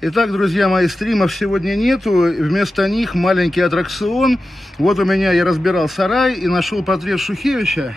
Итак, друзья мои, стримов сегодня нету. Вместо них маленький аттракцион. Вот у меня я разбирал сарай и нашел портрет Шухевича.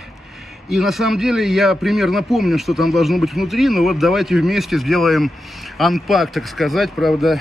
И на самом деле я примерно помню, что там должно быть внутри. Но вот давайте вместе сделаем анпак, так сказать. Правда,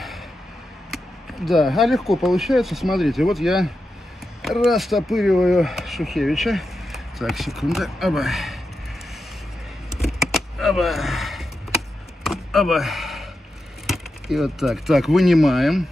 да, а легко получается. Смотрите, вот я растопыриваю Шухевича. Так, секунда. Оба. Оба. Оба. И вот так. Так, вынимаем.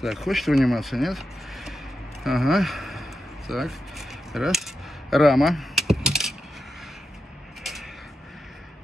Так, хочет выниматься, нет? Ага. Так. Раз. Рама.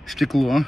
Стекло.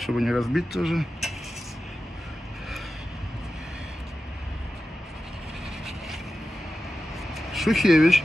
Чтобы не разбить тоже. Шухевич.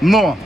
Но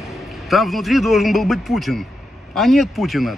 там внутри должен был быть Путин. А нет Путина.